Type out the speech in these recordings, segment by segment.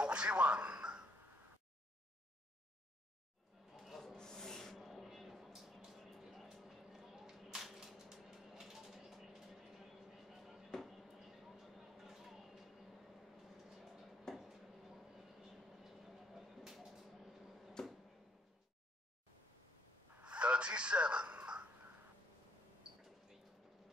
Forty-one.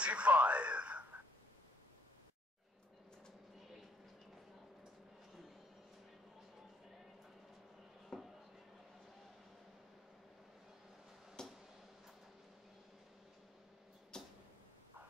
25.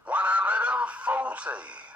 One hundred and forty.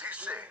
Twenty-six. Fifty-eight.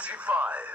25.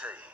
see.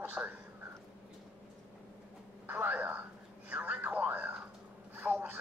14. Player, you require 40.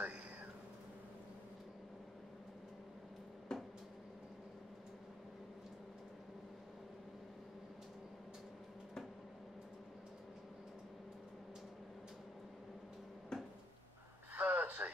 Thirty.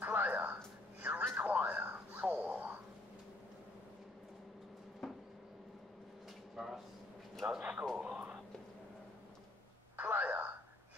Player, you require four. Pass. No score. Player,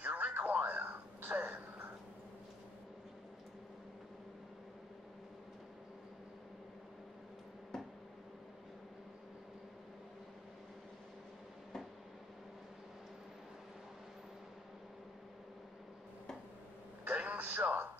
you require ten. Game shot.